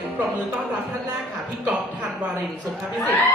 สียงปรบมือต้อนรับท่านแรกค่ะ พี่ก๊อฟธันวารินทร์สุขพิสิทธิ์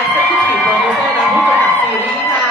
Executive Producer และผู้กำกับซีรีส์ค่ะ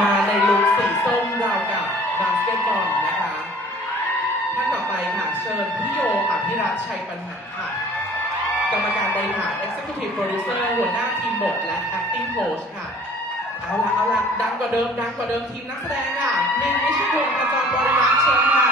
มาในลุคสีส้มราวกับบาสเกตบอลนะคะ ท่านต่อไปค่ะ เชิญพี่โยอภิรัตน์ชัยปัญหาค่ะ กรรมการบริหาร Executive Producer หัวหน้าทีมบทและ Acting Coach ค่ะ เอาละเอาละดังกว่าเดิมดังกว่าเดิมทีมนักแสดงค่ะมินนิชวงศ์ขจรบริรักษ์เชิญค่ะ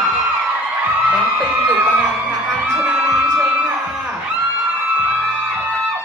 น้องปิงอยู่ประนันค่ะอัญชนานันท์เชิญค่ะ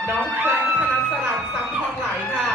น้องแฟรงค์ธนสลัดสัมทองไหลค่ะ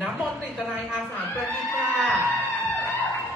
น้ำมนต์ติตนายอาสาประกิจค่ะ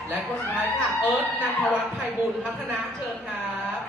และคนสุดท้ายค่ะ เอิร์ธนันทวัฒน์ไพบุญพัฒนาเชิญครับ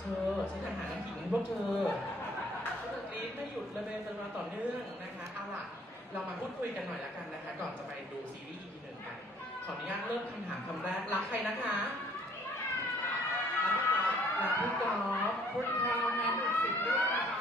เธอฉันจะหาน้ำหญิงให้พวกเธอรีดไม่หยุดเลยเป็นมาต่อเนื่องนะคะเอาล่ะเรามาพูดคุยกันหน่อยละกันนะคะ ก่อนจะไปดูซีรีส์ EP หนึ่งกันขออนุญาตเริ่มคำถามคำแรกรักใครนะคะ รักพี่กอล์ฟคุณพลังงานดุสิตด้วยนะคะ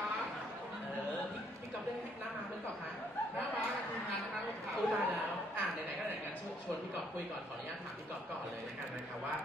เออพี่พี่กอล์ฟได้หน้ามาเป็นก่อนคะน่ารักกับทีมงานนะคะลูกค้าพูดได้แล้วอ่าไหนๆก็ไหนกันชวนชวนพี่กอล์ฟคุยก่อนขออนุญาตถามพี่กอล์ฟก่อนเลยนะคะนะคะว่า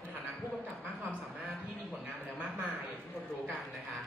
ในฐานะผู้กำกับมากความสามารถที่มีผลงานมาแล้วมากมายอย่างที่ทุกคนรู้กันนะคะ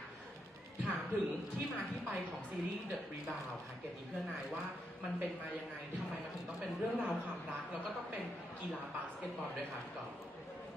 ถามถึงที่มาที่ไปของซีรีส์ The Rebound ค่ะเกียรติเพื่อนนายว่ามันเป็นมายังไงทำไมมันถึงต้องเป็นเรื่องราวความรัก แล้วก็ต้องเป็นกีฬาบาสเกตบอลด้วยค่ะพี่กอล์ฟ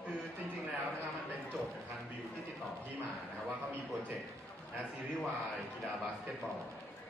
คือจริงๆแล้วนะครับมันเป็นโจทย์จากทางวิวที่ติดต่อพี่มานะครับว่าเขามีโปรเจกต์นะซีรีส์วายกีฬาบาสเกตบอล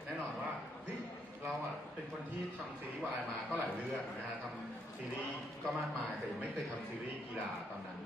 แน่นอนว่าเฮ้ยเราอะเป็นคนที่ทำซีรีส์วายมาก็หลายเรื่องนะฮะทำซีรีส์ก็มากมายแต่ยังไม่เคยทำซีรีส์กีฬาตอนนั้น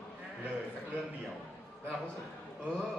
เลยสักเรื่องเดียว แล้วเราก็รู้สึกเออ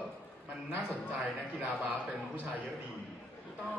มันน่าสนใจนะกีฬาบาสเป็นผู้ชายเยอะดีถูกต้อง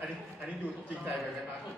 อันนี้อันนี้ดูจริงใจไปกันนะถูก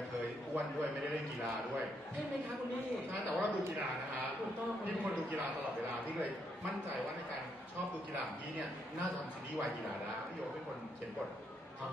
ราเป็นกระเทยอ้วนด้วยไม่ได้เล่นกีฬาด้วยเท่ไหมคะคุณนี่ ใช่แต่ว่าเราดูกีฬานะครับถูกต้องที่เป็นคนดูกีฬาตลอดเวลาที่เลย มั่นใจว่าในการชอบดูกีฬาของพี่เนี่ยน่าจะทำซีรีส์วายกีฬาได้พี่โยเป็นคนเขียนบท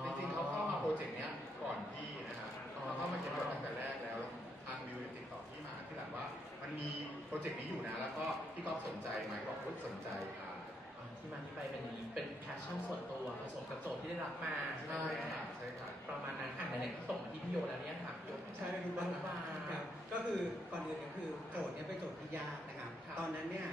จริงๆเขาเข้ามาโปรเจกต์เนี้ยก่อนพี่นะครับเขาเข้ามาเขียนบทตั้งแต่แรกแล้วทางวิวติดต่อพี่มาที่หลังว่า มันมีโปรเจกต์นี้อยู่นะ แล้วก็พี่ก๊อฟสนใจไหมบอกว่าสนใจค่ะ อ่าที่มาที่ไปเป็นอย่างนี้เป็นแพชชั่นส่วนตัวผสมกับโจทย์ที่ได้รับมาใช่ไหมใช่แม่ค่ะใช่ค่ะ ประมาณนั้นอะไหนๆก็ส่ง มาที่พี่โยแล้วเนี่ยถามพี่โยใช่คือบ้าบ้างบ้างครับก็คือก่อนอื่นเนี่ยคือโจทย์เนี่ยเป็นโจทย์ที่ยากนะครับครับ ตอนนั้นเนี่ย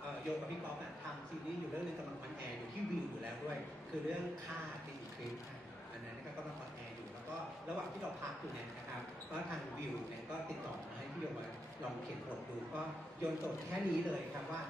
เอ่อโยกับพี่ก๊อฟอะทำซีรีส์อยู่เรื่องหนึงกำลังออนแอร์อยู่ที่วิวอยู่แล้วด้วย คือเรื่องค่าตีคลิปอันนั้นก็กำลังออนแอร์อยู่แล้วก็ระหว่างที่เราพักอยู่เนี่ยนะครับก็ทางวิวเนี่ยก็ติดต่อมาให้พี่โยมาลองเขียนบทดูก็โยนโจทย์แค่นี้เลยครับว่า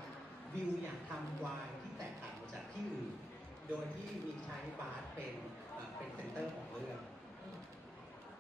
วิวอยากทำวายที่แตกต่างจากที่อื่น โดยที่มีใช้บาสเป็นเอ่อเป็นเซนเตอร์ของเรื่อง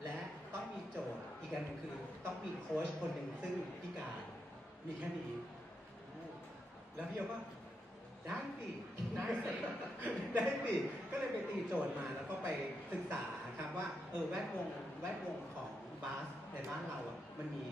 และต้องมีโจทย์อีกอันหนึงคือ ต้องมีโค้ชคนหนึ่งซึ่งพิการมีแค่นี้ แล้วพี่โยก็ได้สิได้สิได้สิก็เลยไปตีโจทย์มาแล้วก็ไปศึกษาครับว่าเออแวดวงแวดวงของบาสในบ้านเราอะมันมี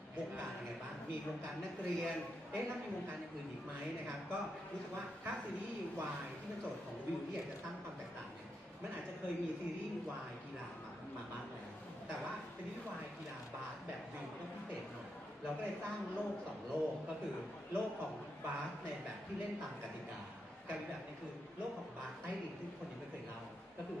วงการยังไงบ้าง มีวงการนักเรียน เอ๊ะแล้วมีวงการอย่างอื่นอีกไหมนะครับ ก็รู้สึกว่าถ้าซีรีส์วายที่เป็นโจทย์ของวิวที่อยากจะสร้างความแตกต่างเนี่ย มันอาจจะเคยมีซีรีส์วายกีฬามามาบ้างแล้ว แต่ว่าซีรีส์วายกีฬาบาสแบบวิวต้องพิเศษหน่อยเราก็เลยสร้างโลกสองโลกก็คือโลกของบาสในแบบที่เล่นตามกติกากับอีกแบบนึงคือโลกของบาสใต้ดินที่คนยังไม่เคยเล่าก็คือ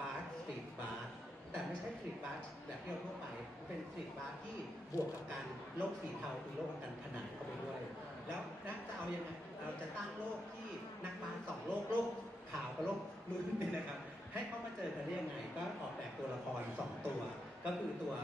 บาสสตรีทบาสแต่ไม่ใช่สตรีทบาสแบบที่เราทั่วไป เป็นสตรีทบาสที่บวกกับการโลกสีเทาคือโลกของการพนันเข้าไปด้วย แล้วนะจะเอายังไงเราจะตั้งโลกที่นักบาสสองโลกโลกขาวกับโลกมืดเนี่ยนะครับ ให้เขามาเจอกันได้ยังไงก็ออกแบบตัวละครสองตัว ก็คือตัว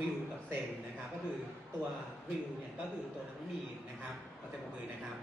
ริวกับเซนนะครับก็คือตัวริวเนี่ยก็คือตัวน้องมีนนะครับขอเต็มมือนะครับ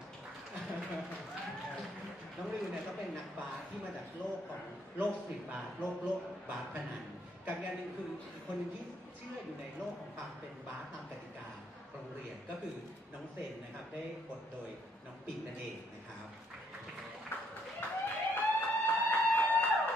น้องริวเนี่ยก็เป็นนักบาสที่มาจากโลกของโลกสตรีทบาสโลกโลกบาสพนันกับอย่างหนึ่งคืออีกคนหนึงที่เชื่ออยู่ในโลกของความเป็นบาสตามกติกาโรงเรียนก็คือน้องเซนนะครับได้บทโดยน้องปิ่นนั่นเองนะครับ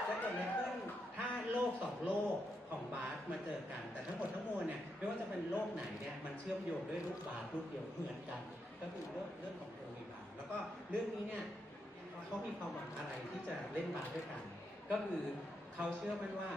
จะเกิดอะไรขึ้นถ้าโลกสองโลกของบาสมาเจอกัน แต่ทั้งหมดทั้งมวลเนี่ยไม่ว่าจะเป็นโลกไหนเนี่ย มโยงด้วยลูกบาสลูกเดียวเหมือนกัน ก็คือเรื่องเรื่องของโรงรีบาร์แล้วก็เรื่องนี้เนี่ยเขามีความหวังอะไรที่จะเล่นบาสด้วยกัน ก็คือเขาเชื่อมั่นว่า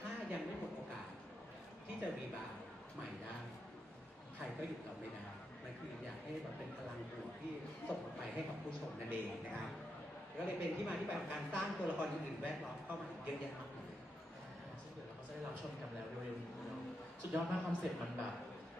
ถ้ายังไม่หมดโอกาส ที่จะรีบาใหม่ได้ใครก็หยุดเราไม่ได้มันคืออยากให้แบบเป็นพลังบวกที่ส่งออกไปให้กับผู้ชมนั่นะครับก็เลยเป็นที่มาที่ไปของการสร้างตัวละครอื่นๆแวดล้อมเข้ามาอีกเยอะแยะมากมายซึ่งเดี๋ยวเราก็จะได้รับชมกันแล้วเร็วๆนี้เนาะสุดยอดมากคอนเซ็ปต์มันแบบ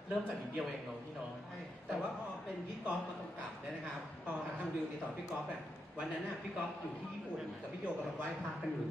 เริ่มจากนิดเดียวเองเนาะพี่น้อง ใช่แต่ว่าพอเป็นพี่ก๊อฟมากำกับเนี่ยนะครับพอทางดิวติดต่อพี่ก๊อฟแบบวันนั้นน่ะพี่ก๊อฟอยู่ที่ญี่ปุ่นกับพี่โยกำลังไหว้พระกันอยู่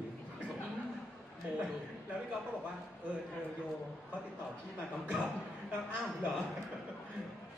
โมดูแล้วพี่ก๊อฟก็บอกว่าเออเธอโยเขาติดต่อพี่มากำกับแล้วอ้าวเหรอ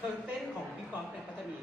คือเส้นของพี่ก๊อฟเนี่ยก็จะมี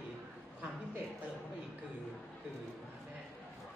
ความพิเศษเติมเข้าไปอีกคือคือแม่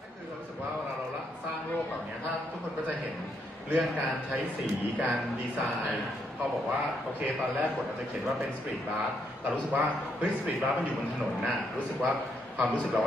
ก็คือเรารู้สึกว่าเวลาเราสร้างโลกแบบเนี้ยถ้าทุกคนก็จะเห็นเรื่องการใช้สีการดีไซน์ เขาบอกว่าโอเค ตอนแรกกฎอาจจะเขียนว่าเป็นสตรีทบาร์แต่รู้สึกว่าเฮ้ยสตรีทบาร์มันอยู่บนถนนน่ะรู้สึกว่าความรู้สึกเรา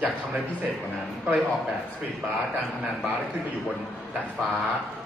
อยากทำอะไรพิเศษกว่านั้น ก็เลยออกแบบสตรีทบาร์การพนันบาร์ให้ขึ้นไปอยู่บนดาดฟ้า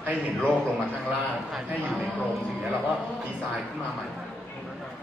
ให้เห็นโลกลงมาข้างล่างให้อยู่ในกรงสิ่งนี้เราก็ดีไซน์ขึ้นมาใหม่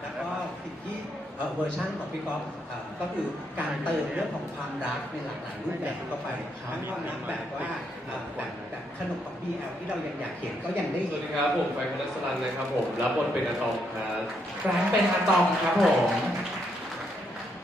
แล้วก็สิ่งที่ เอ่อเวอร์ชันของพี่ก๊อฟเอ่อก็คือการเติมเรื่องของความรักในหลากหลายรูปแบบเข้าไปทั้งความรักแบบว่าเอ่อแบบแบบขนมของ BL ที่เรายังอยากเห็นก็ยังได้สเห็วันสดีครับผมไฟพนัสรันนะครับผมรับบทเป็นอะตอมครับแฟรงค์เป็นอะตอมครับผม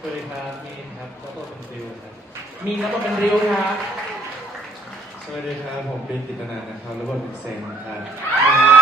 สวัสดีครับมีนครับรับบทเป็นดิวครับมีแล้วก็เป็นริวครับสวัสดีครับผมเป็นกิตนันนะครับรับบทเป็นเซนครับครับ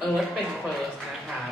เอิร์ธเป็นเฟิร์สนะครับ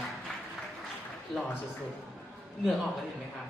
หล่อสุดๆ เหงื่อออกแล้วเห็นไหมครับ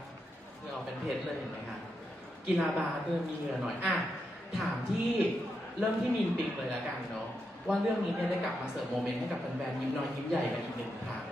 เหงื่อออกเป็นเพชรเลยเห็นไหมครับกีฬาบาสเออมีเหงื่อหน่อยอะถามที่เริ่มที่มีมปิงเลยละกันเนาะว่าเรื่องนี้เนี่ยได้กลับมาเสิร์ฟโมเมนต์ให้กับแฟนๆยิ้มน้อยยิ้มใหญ่กันอีกหนึ่งครั้ง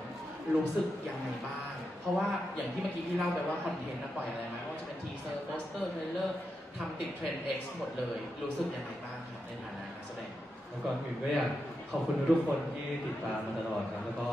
รู้สึกยังไงบ้าง เพราะว่าอย่างที่เมื่อกี้พี่เล่าไปว่าคอนเทนต์นะปล่อยอะไรมาว่าจะเป็นทีเซอร์โปสเตอร์เทรลเลอร์ทำติดเทรนด์ X หมดเลย รู้สึกยังไงบ้างครับในฐานะนักแสดงแล้วก่อนอื่นก็อยาก ขอบคุณทุกคนที่ติดตามมาตลอดครับ แล้วก็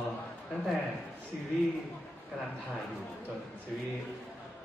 ตั้งแต่ซีรีส์กำลังถ่ายอยู่จนซีรีส์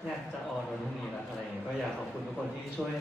เนี่ยจะออนวันพรุ่งนี้แล้วอะไรอย่างเงี้ยก็อยากขอบคุณทุกคนที่ช่วย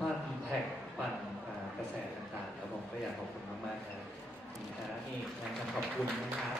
ปั่นแท็กปั่นอ่ากระแสต่างๆครับผมก็อยากขอบคุณมากๆครับขอบคุณครับนี่งาการขอบคุณนะครับ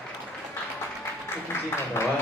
จริงๆอะแต่ว่า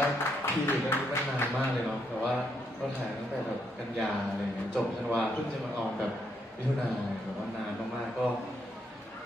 พีเรียดเรื่องนี้มันนานมากเลยเนาะแต่ว่าเราถ่ายตั้งแต่แบบกันยาอะไรเงี้ยจบธันวาเพิ่งจะมาออนแบบมิถุนาแบบว่านานมากๆก็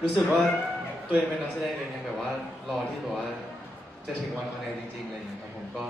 รู้สึกว่า ตัวเองเป็นนักแสดงเองยังแบบว่ารอที่แบบว่าจะถึงวันคะแนนจริงๆอะไรอย่างเงี้ยครับผมก็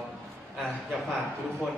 อะอยากฝากทุกคน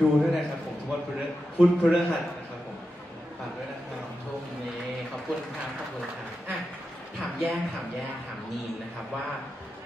ดูด้วยนะครับผมทุกวันพฤหัสพุธพฤหัสนะครับผมฝากด้วยนะครับ ทุ่มนี้ขอบคุณครับขอบคุณครับอะถามแย่งถามแย่งถามนีนนะครับว่า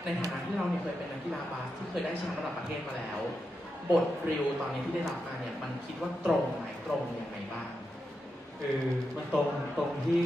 ในฐานะที่เราเนี่ยเคยเป็นนักกีฬาบาสที่เคยได้แชมป์ระดับประเทศมาแล้ว บทริวตอนนี้ที่ได้รับมาเนี่ยมันคิดว่าตรงไหมตรงยังไงบ้าง คือมันตรงตรงที่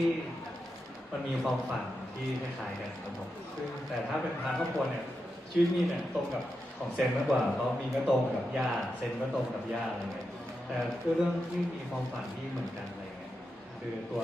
มันมีความฝันที่คล้ายๆกันครับผมซึ่งแต่ถ้าเป็นพาร์ทครอบครัวเนี่ยชีวิตมีนเนี่ยตรงกับของเซนมากกว่าเพราะมีนก็ตรงกับย่าเซนก็ตรงกับย่าอะไรเงี้ยแต่คือเรื่องที่มีความฝันที่เหมือนกันอะไรเงี้ยคือตัว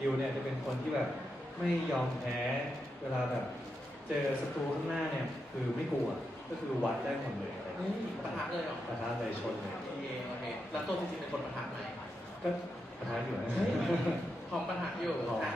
ดิวเนี่ยจะเป็นคนที่แบบไม่ยอมแพ้เวลาแบบ เจอศัตรูข้างหน้าเนี่ยคือไม่กลัวก็คือวัดได้หมดเลยอะไรเฮ้เงี้ยยปะทะเลยเหรอปะทะเลยชนเลยโอเคโอเคแล้วตัวจริงๆเป็นคนปะทะไหมก็ปะทะอยู่นะเฮ้ยพร้อมปะทะอยู่พร้อมอะ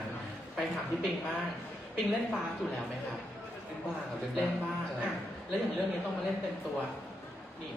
ไปถามพี่ปิงบ้างปิงเล่นบาสอยู่แล้วไหมครับเป็นบ้าครับเป็นเล่นบ้างใช่อะแล้วอย่างเรื่องนี้ต้องมาเล่นเป็นตัวนี่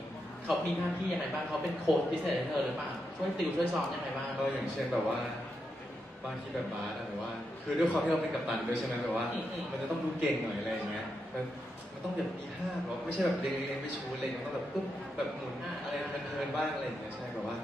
เขามีหน้าที่ยังไงบ้างเขาเป็นโค้ชพิเศษให้เธอหรือเปล่าช่วยติวช่วยสอนยังไงบ้างก็อย่างเช่นแบบว่าบางทีแบบบาสอะแบบว่า คือด้วยความที่เราเป็นกัปตันด้วยใช่ไหมแบบว่าอืมอืมมันจะต้องดูเก่งหน่อยอะไรอย่างเงี้ยมันมันต้องแบบมีห้าแบบว่าไม่ใช่แบบเรียงเรียงไม่ชูอะไรอย่างเงี้ยมันต้องแบบปุ๊บแบบหมุนอะไรมันเทินบ้างอะไรอย่างเงี้ยใช่แบบว่า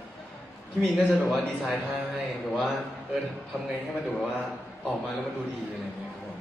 พี่มีนก็จะแบบว่าดีไซน์ท่าให้แบบว่าเออทำไงให้มันดูแบบว่า ออกมาแล้วมันดูดีอะไรอย่างเงี้ยครับผม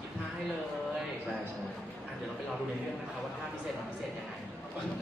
คิดท่าให้เลยใช่ใช่อะเดี๋ยวเราไปรอดูในเรื่องนะคะว่าท่าพิเศษมันพิเศษยังไง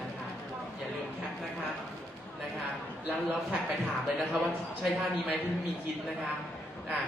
นะคะอย่าลืมแคปนะคะนะคะแล้วแล้วแท็กไปถามเลยนะคะว่าใช่ท่านี้ไหมที่มีคิดนะคะอะ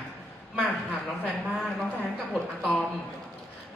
มาถามน้องแฟนบ้างน้องแฟนกับบทอะตอม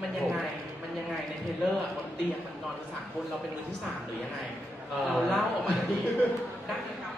มันยังไงมันยังไงในเทรลเลอร์อะบนเตียงมันนอนกันสามคนเราเป็นมือที่สามหรือยังไง เราเล่าออกมาดีได้ยังกำหมัดอยู่หน่อยๆ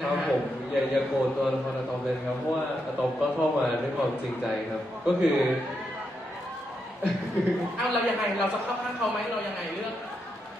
คนะรับฮะผมอย่าอย่าโกรธตัวละครอะตอมเลยนะครับ เพราะว่าอะตอมก็เข้ามาด้วยความจริงใจครับ ก็คือ เอาเรายังไงเราจะเข้าข้างเขาไหมเรายังไงเรื่อง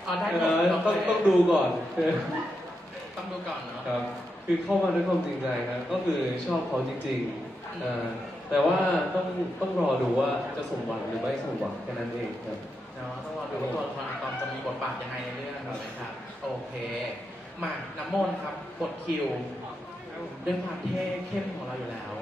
อ๋อได้หมเอ่ดอเราต้องต้องดูก่อน ต้องดูก่อนเนาะ ครับ คือเข้ามาด้วยความจริงใจครับ ก็คือชอบเขาจริงๆเอ่อแต่ว่าต้องต้องรอดูว่าจะสมหวังหรือไม่สมหวังแค่นั้นเองครับ เนาะต้องรอดูว่าตัวละครอะตอมจะมีบทบาทยังไงในเรื่องถูกไหมครับโอเค มาน้ำมนต์ครับบทคิวด้วยความเท่เข้มของเราอยู่แล้ว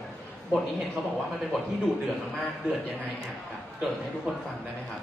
บทนี้เห็นเขาบอกว่ามันเป็นบทที่ดุเดือดมากๆเดือดยังไงแอบแบบเกริดให้ทุกคนฟังได้ไหมครับ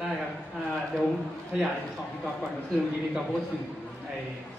ได้ครับอ่าเดี๋ยวขยายของพี่กอฟก่อนก็คือเมื่อกี้พี่กอฟพูดถึงไอ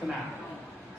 สนาม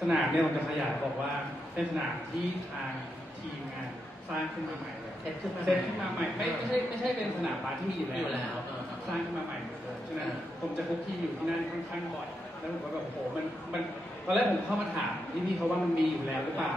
สนามเนี่ยผมจะขยายบอกว่าเป็นสนามที่ทางทีมงานสร้างขึ้นมาใหม่เลยเซ็ตขึ้นมาเซตขึ้นมาใหม่ไม่ไม่ใช่ไม่ใช่เป็นสนามบาสที่มีอยู่อยู่แล้วแล้วเออครับสร้างขึ้นมาใหม่หมดเลยฉะนั้นผมจะคุกคีอยู่ที่นั่นค่อนข้างบ่อย แล้วผมก็แบบโอ้โหมันมันตอนแรกผมเข้ามาถามพี่พี่เขาว่ามันมีอยู่แล้วหรือเปล่า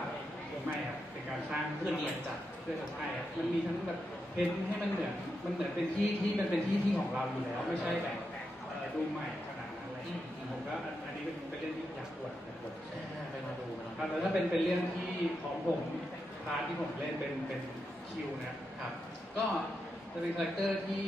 ผมไม่ครับเป็นการสร้างคืขึ้อนมาเนีใหยม่นจัดเพื่อจะใช่ครับมันมีทั้งแบบเพ้นท์ให้มันเหมือนมันเหมือนเป็นที่ที่มันเป็นที่ที่ของเราอยู่แล้ว ไม่ใช่แบบเอ่อดูใหม่ขนาดนั้นอะไรอย่างเงี้ยอืมผมก็อันอันนี้เป็นเป็นเรื่องที่อยากอวดอยากอวดอ่าไปมาดูมาครับแล้วถ้าเป็นเป็นเรื่องที่ของผมพาร์ทที่ผมเล่นเป็นเป็นคิวนะครับ ก็จะเป็นคาแรคเตอร์ที่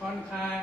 ค่อนข้าง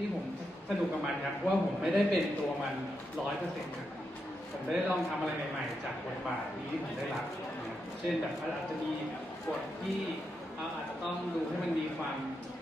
ที่ผมสนุกกับมันครับเพราะว่าผมไม่ได้เป็นตัวมันร้อยเปอร์เซ็นต์ครับผมได้ลองทำอะไรใหม่ ๆ จากบทบาทนี้ที่ผมได้รับนะครับเช่นแบบอาจจะมีบทที่เอาอาจจะต้องดูให้มันมีความ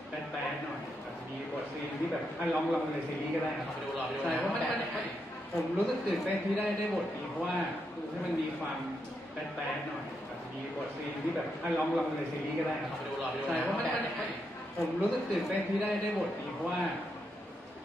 แบนๆหน่อยอาจจะมีบทซีนที่แบบถ้าลองลองในซีรีส์ก็ได้ครับไปดูรอไปดูใช่เพราะมันแบมันบไหนผมรู้สึกตื่นเต้นที่ได้ได้บทนี้เพราะว่าดูให้มันมีความแบนๆหน่อยอาจจะมีบทซีนที่แบบถ้าลองลองในซีรีส์ก็ได้ครับไปดูรอไปดูใช่เพราะมันแบบมันไหนผมรู้สึกตื่นเต้นที่ได้ได้บทนี้เพราะว่า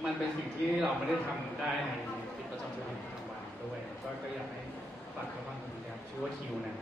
มันเป็นสิ่งที่เราไม่ได้ทำได้ในชีวิตประจำวันประจำวันด้วยก็ก็อยากให้ฝากไว้ฟังตรงนี้ครับชื่อว่าคิวนะ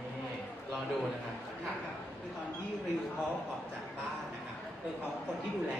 นี่รอดูนะครับค่ะครับคือตอนที่ริวเขาออกจากบ้านนะครับคือเขาคนที่ดูแล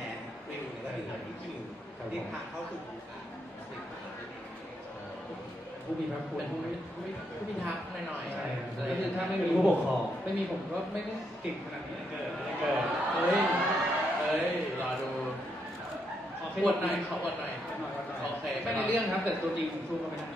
ริวเนี่ยก็คือพี่คิวครับผมที่พาเข้าสู่วงการสิบปีผู้มีพระคุณเป็นผู้มีผู้พิทักษ์หน่อยๆใช่ครับเลยก็คือถ้าไม่เป็นมีผู้ปกครองไม่มีผมก็ไม่ได้เก่งขนาดนี้เกิดเกิด เฮ้ยเฮ้ยรอดู ขอขวดหน่อยขอขวดหน่อยโอเคไม่ในเรื่องครับ แต่ตัวจริงผมสู้เขาไม่ได้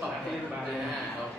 ขอบคุณอ่าโอเค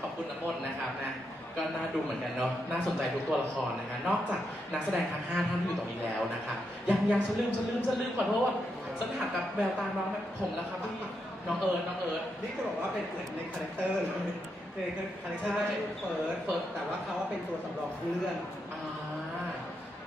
ขอบคุณน้ำมนต์นะครับนะ ก็น่าดูเหมือนกันเนาะ น่าสนใจทุกตัวละครนะคะ นอกจากนักแสดงทั้ง 5 ท่านที่อยู่ตรงนี้แล้วนะคะ ยังยังฉันลืมฉันลืมฉันลืมขอโทษฉันหักกับแววตาน้องนะผมแล้วครับพี่ น้องเอิร์ธน้องเอิร์ธนี่จะบอกว่าเป็นเหมือนในคาแรคเตอร์เลยในคาแรคเตอร์ชื่อเฟิร์สเฟิร์สแต่ว่าเขาว่าเป็นตัวสำรองของเรื่อง อ่า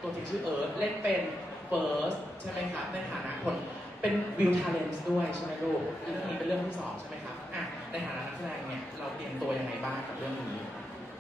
ตัวจริงชื่อเอิร์ธเล่นเป็น เฟิร์สใช่ไหมครับในฐานะคนเป็นวิวทาเลนส์ด้วยใช่ไหมลูกเรื่องนี้เป็นเรื่องที่สองใช่ไหมครับอะในฐานะนักแสดงเนี่ยเราเตรียมตัวยังไงบ้างกับเรื่องนี้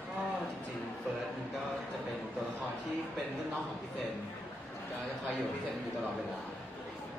ก็จริงๆเฟิร์สมันก็จะเป็นตัวละครที่เป็นรุ่นน้องของพี่เซนก็จะคอยอยู่กับพี่เซนอยู่ตลอดเวลา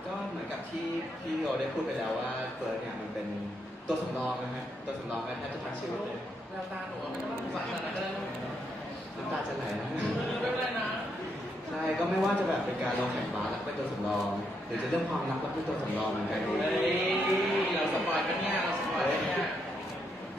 ก็เหมือนกับที่พี่โยได้พูดไปแล้วว่าเฟิร์สเนี่ยมันเป็นตัวสำรองนะฮะตัวสำรองกันแทบจะทั้งชีวิตเลยแววตาหนูไม่ต้องสงสารขนาดนั้นก็ได้ลูกน้ำตาจะไหลนะไม่เป็นไรนะ ใช่ก็ไม่ว่าจะแบบเป็นการลงแข่งบาสแล้วเป็นตัวสำรองหรือจะเรื่องความรักแล้วเป็นตัวสำรองเหมือนกันเฮ้ยเราสปอยกันเนี่ยเราสปอยกันเนี่ย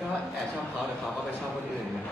ก็แอบชอบเขาแต่เขาก็ไปชอบคนอื่นนะ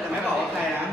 แต่ไม่บอกว่าใครนะ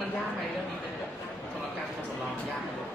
มันยากไหมเรื่องนี้เป็นแบบสำหรับการเป็นสำรองยากไหมลูก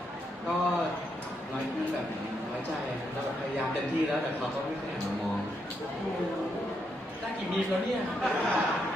ก็น้อยแบบน้อยใจเราแบบพยายามเต็มที่แล้วแต่เขาก็ไม่เคยหันมามองได้กี่มีมแล้วเนี่ยส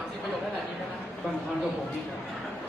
ามสิบประโยคได้หลายมีมแล้วนะบางคนกับผมที่แบบ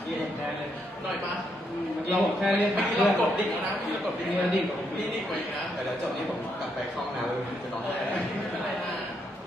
ที่ผมแพ้เลยหน่อยปะอืมเมื่อกี้ผมแค่เรียกเมื่อกี้เรากดดิ่งแล้วนะเมื่อกี้เรากดดิ่งนี่เราดิ่งกว่าผมนี่ดิ่งกว่าอีกนะแต่เดี๋ยวจบนี้ผมกลับไปเข้าห้องน้ำแล้วจะร้องไห้ไม่เป็นไรนะ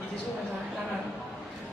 มีทิชชู่ไหมจ๊ะด้านนั้น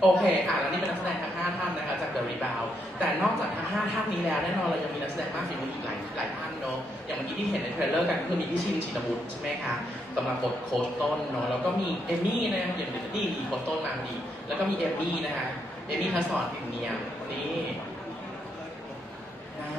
โอเค อะ แล้วนี่เป็นนักแสดงทั้ง5ท่านนะคะจาก The Rebound แต่นอกจากทั้ง5ท่านนี้แล้วแน่นอนเรายังมีนักแสดงมากฝีมืออีกหลายหลายท่านเนาะ อย่างเมื่อกี้ที่เห็นในเทรลเลอร์กันก็คือมีพี่ชินชินวุฒิใช่ไหมคะสำหรับบทโค้ชต้นเนาะ แล้วก็มีเอมมี่นะอย่างนี่โค้ชต้นมาพอดี แล้วก็มีเอมมี่นะคะเอมมี่ทัศสอนถึงเนียมนี่อ่า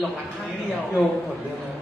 หลงรักข้างเดียวโยงหมดเรื่องแล้ว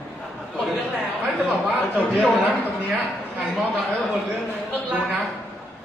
หมดเรื่องแล้ว ไม่จะบอกว่าจุดที่โยนนะตรงเนี้ยหันมองกันเออหมดเรื่องเลยเลิกดูลากนะ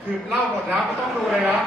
คือเล่าหมดแล้วไม่ต้องดูเลยนะ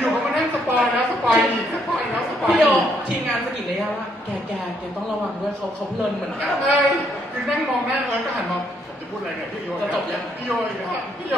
อยู่ๆเขามาให้สปอยแล้วสปอยอีกสปอยแล้วสปอยพี่อีโยกทีมงานสะกิดเลยอะว่าแกแกแกต้องระวังด้วยเขาเขาเพลินเหมือนกันเอ้ยคือนั่งมองหน้าเอิร์ธก็หันมองผมจะพูดอะไรเนี่ยพี่โยนจะจบยังพี่โยนอีกแล้วพี่โย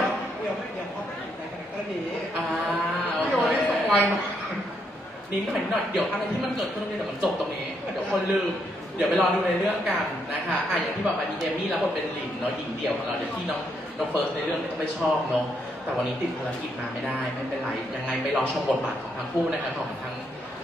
เดี๋ยวนเดี๋ยวเดี๋ยวเขาไปในคาแรคเตอร์นี้อ่าโอพี่เคโยนนี่สปอยมานิ้นหน่อยนิดหน่อยเดี๋ยวอะไรที่มันเกิดขึ้นตรงนี้เดี๋ยวมันจบตรงนี้เดี๋ยวคนลืม เดี๋ยวไปรอดูในเรื่องกันนะคะอะอย่างที่บอกไปมีเอมมี่แล้วบทเป็นหลินเนาะหญิงเดี่ยวของเราเดี๋ยวที่น้องน้องเฟิร์สในเรื่องก็ไม่ชอบเนาะแต่วันนี้ติดภารกิจมาไม่ได้ไม่เป็นไรยังไงไปรอชมบทบาทของทั้งคู่นะคะของทั้ง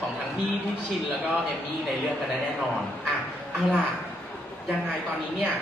ของทั้งพี่พี่ชินแล้วก็เอมมี่ในเรื่องกันได้แน่นอนอะเอาล่ะยังไงตอนนี้เนี่ย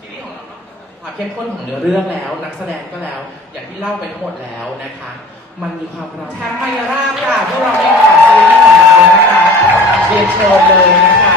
ซีรีส์ของเราเนาะ ความเข้มข้นของเนื้อเรื่องแล้ว นักแสดงก็แล้ว อย่างที่เล่าไปทั้งหมดแล้วนะคะ มันมีความเราแทนไมยราบค่ะผู้เราเองของซีรีส์ของเรานะคะเรียนเชิญเลยนะคะ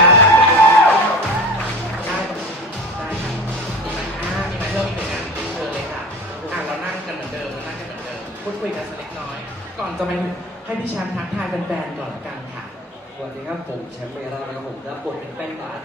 ได้ได้ค่ะมีไหมอ่ามีไหมเพิ่มอีกหนึ่งงานเชิญเลยค่ะอ่าเรานั่งกันเหมือนเดิมเรานั่งกันเหมือนเดิมพูดคุยกันสักเล็กน้อย ก่อนจะไปถึงให้พี่แชมป์ทักทายแฟนๆก่อนละกันค่ะ สวัสดีครับผมแชมป์เมรานะครับผมรับบทเป็นแป้นบาส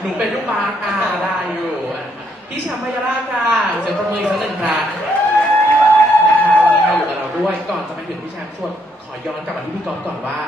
หนูเป็นลูกบาสอ่าได้อยู่พี่แชมป์มายาลาค่ะเสียงปรบมืออีกสักหนึ่งครั้งนะคะวันนี้มาอยู่กับเราด้วยก่อนจะไปถึงพี่แชมป์ชวนขอย้อนกลับมาที่พี่กอล์ฟก่อนว่า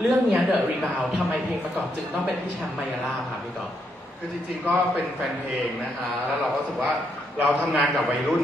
เรื่องเนี้เดอะรีบาวทำไมเพลงประกอบจึงต้องเป็นพี่แชมป์มายาลาค่ะพี่กอล์ฟคือจริงๆก็เป็นแฟนเพลงนะคะ แล้วเราก็รู้สึกว่าเราทำงานกับวัยรุ่น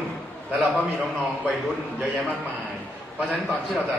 แล้วเราก็มีน้องๆวัยรุ่นเยอะแยะมากมาย เพราะฉะนั้นตอนที่เราจะ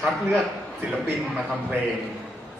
คัดเลือกศิลปินมาทำเพลง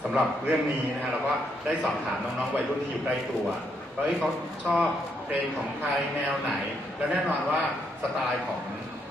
สำหรับเรื่องนี้นะฮะเราก็ได้สอบถามน้องๆวัยรุ่นที่อยู่ใกล้ตัวว่าเขาชอบเพลงของใครแนวไหน แล้วแน่นอนว่าสไตล์ของ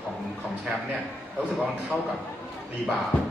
ของของแชมป์เนี่ยเรารู้สึกว่ามันเข้ากับรีบาวด์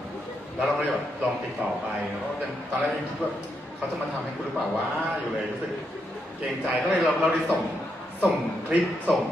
แล้วเราก็เลยแบบลองติดต่อไปแล้วก็ตอนแรกยังคิดว่าเขาจะมาทำให้คุณหรือเปล่าว่าอยู่เลยรู้สึกเกรงใจก็เลยเราเราได้ส่งส่งคลิปส่ง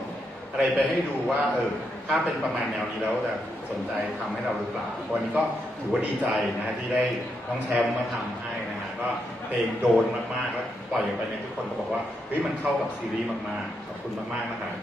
อะไรไปให้ดูว่าเออถ้าเป็นประมาณแนวนี้แล้วจะ นใจทำให้เราหรือเปล่าวันนี้ก็ถือว่าดีใจนะฮะที่ได้น้องแชมป์มาทำให้นะฮะก็เพลงโดนมากๆแล้วปล่อยออกไปเนี่ยทุกคนก็บอกว่าเฮ้ยมันเข้ากับซีรีส์มากๆขอบคุณมากๆนะครับ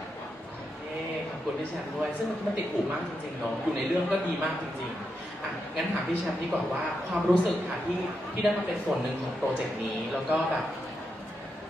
เย้ขอบคุณพี่แชมป์ด้วย ซึ่งมันติดหูมากจริงๆเนาะอยู่ในเรื่องก็ดีมากจริงๆอะงั้นถามพี่แชมป์ดีกว่าว่าความรู้สึกค่ะที่ที่ได้มาเป็นส่วนหนึ่งของโปรเจกต์นี้ แล้วก็แบบ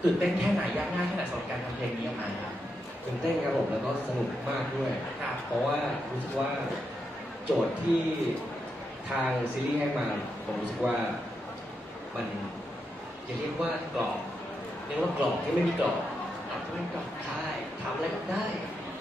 ตื่นเต้นแค่ไหนยากง่ายแค่ไหนสำหรับการทำเพลงนี้ออกมาครับตื่นเต้นครับผมแล้วก็สนุกมากด้วยครับเพราะว่ารู้สึกว่า โจทย์ที่ทางซีรีส์ให้มาผมรู้สึกว่ามันอย่าเรียกว่ากรอบเรียกว่ากรอบที่ไม่มีกรอบเอาเรื่องก่อนใช่ทำอะไรก็ได้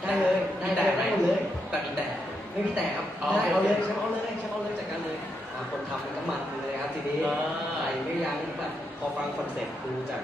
ได้เลยได้ได้ได้หมดเลย แต่มีแต่ไม่มีแต่ครับอ๋อได้โอเคเอาเลยใช้เอาเลยใช้เอาเลยจัดการเลยอ่าคนทำมันก็มันเลยครับทีนี้อ่าใส่ไม่ยั้งแบบพอฟังคอนเซ็ปต์ดูจาก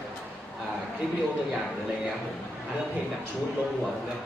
อ่าคลิปวิดีโอตัวอย่างหรืออะไรเงี้ยครับผมเรื่องเพลงแบบชูดลงหัวผมเลย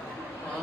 อ่า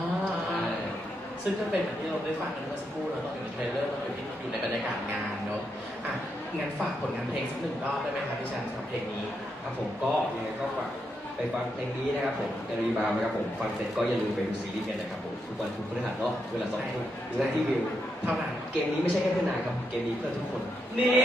ซึ่งก็เป็นเหมือนที่เราได้ฟังกันเมื่อสักครู่เราต้องอยู่ในเทรลเลอร์ต้องอยู่ที่อยู่ในบรรยากาศงานเนาะอะงั้นฝากผลงานเพลงสักหนึ่งรอบได้ไหมครับพี่แชมป์สำหรับเพลงนี้ ครับผมก็ยังไงก็ฝากไปฟังเพลงนี้นะครับผมในรีบาวนะครับผมฟังเสร็จก็อย่าลืมไปดูซีรีส์กันนะครับผมทุกวันทุกพฤหัสเนาะเวลาสองทุ่มดูได้ที่วิวเท่านั้นเกมนี้ไม่ใช่แค่เพื่อนนายครับเกมนี้เพื่อทุกคนนี่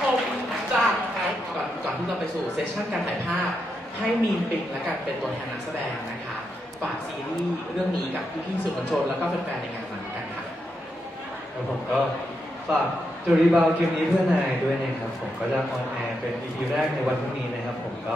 ชมจากก่อนก่อนที่เราไปสู่เซสชั่นการถ่ายภาพให้มีนปิกและกันเป็นตัวแทนนักแสดงนะคะ ฝากซีรีส์เรื่องนี้กับพี่ๆสื่อมวลชนแล้วก็แฟนๆในงานมากันค่ะแล้วผมก็ฝากจูรีบาวเกมนี้เพื่อนายด้วยนะครับ ผมก็จะออนแอร์เป็น EP แรกในวันพรุ่งนี้นะครับ ผมก็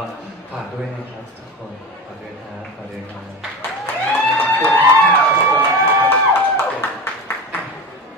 ฝากด้วยนะครับทุกคนฝากด้วยครับฝากด้วยครับ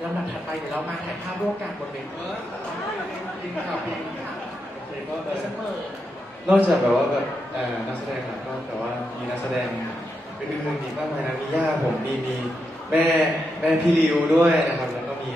ลำดับถัดไปเดี๋ยวเรามาถ่ายภาพร่วมกันบนเวทีจริงครับพี่โอเคก็แบโดยบเสมอนอกจากแบบว่าแบบเอ่อนักแสดงหลักก็แต่ว่ามีนักแสดง อื่นๆอีกมากมายนะมีย่าผมมีมีแม่แม่พี่ริวด้วยนะครับ แล้วก็มี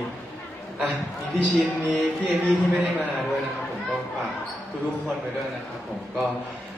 อะมีพี่ชินมีพี่เอมี่ที่ไม่ได้มาด้วยนะครับ ผมก็ฝากทุกๆคนไปด้วยนะครับ ผมก็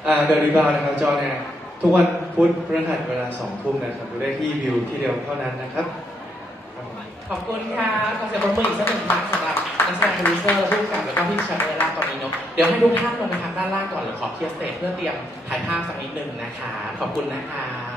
อ่าเดลิบานะครับจอเนี่ยทุกวันพุธพฤหัสเวลาสองทุ่มนะครับดูได้ที่วิวที่เดียวเท่านั้นนะครับครับผม ขอบคุณค่ะขอเสียงปรบมืออีกสักหนึ่งครั้งสำหรับนักแสดงโปรดิวเซอร์ผู้กำกับแล้วก็พี่ชมป์เวลาตอนนี้เนาะเดี๋ยวให้ทุกท่านลงไปพักด้านล่างก่อนหรือขอเคลียร์สเตจเพื่อเตรียมถ่ายภาพสักนิดหนึ่งนะคะ ขอบคุณนะคะ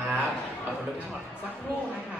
ขอบคุณทุกท่านสักครู่นะคะ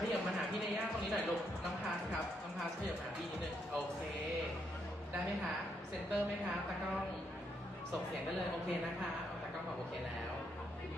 ขยับมาหาพี่เนย่าตรงนี้หน่อยลูกน้องพาสครับน้องพาสขยับมาหาพี่นิดนึงโอเค ได้ไหมคะเซนเตอร์ไหมคะตากล้องส่งเสียงได้เลยโอเคนะคะเอาตากล้องบอกโอเคแล้ว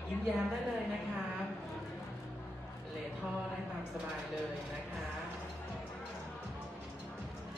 ยิ้มแย้มได้เลยนะคะเลท่อได้ตามสบายเลยนะคะ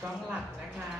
กล้องหลักนะคะ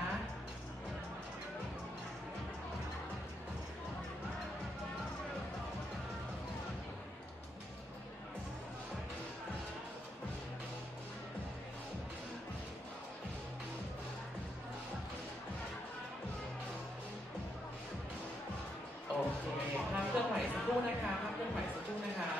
ภาพเคลื่อนไหวสักครู่นะคะภาพเคลื่อนไหวสักครู่นะคะ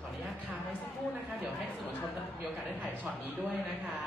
ขออนุญาตค้างไว้สักครู่นะคะ เดี๋ยวให้สื่อมวลชนมีโอกาสได้ถ่ายช็อตนี้ด้วยนะคะ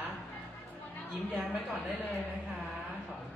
ยิ้มแย้มไว้ก่อนได้เลยนะคะขอบคุณ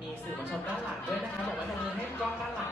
มีสื่อมวลชนด้านหลังด้วยนะคะบอกว่าตรงให้กล้องด้านหลัง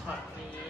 ช็อตนี้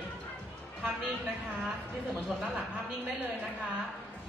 ภาพนิ่งนะคะที่สื่อมวลชนด้านหลังภาพนิ่งได้เลยนะคะ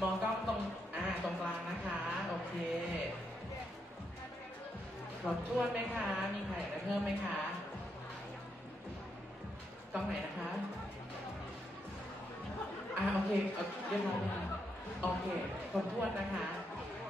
มองกล้องตรงอ่าตรงกลางนะคะโอเคครบถ้วนไหมคะ มีใครอยากได้เพิ่มไหมคะกล้องไหนนะคะอ่าโอเคเรียบร้อยไหมคะโอเคครบถ้วนนะคะ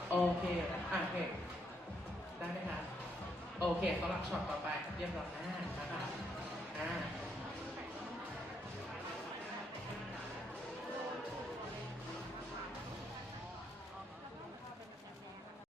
โอเคอ่าโอเคได้ไหมคะโอเคสำหรับช็อตต่อไปเรียบร้อยนะคะอ่า